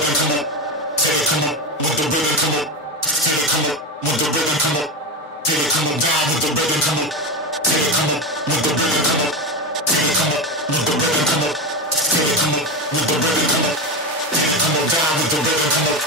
rhythm, come up. Feel it come up with the rhythm, come up. Feel it come up with the rhythm, come up. Feel it come up down with the rhythm, come up. Feel it come up with the rhythm, come up. Feel it come up with the rhythm, come up. Feel it come up with the rhythm, come up. Feel it come up down with the rhythm, come up.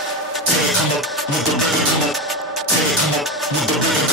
Feel it come up with the rhythm, come up. Feel it come up with the rhythm,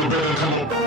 Welcome.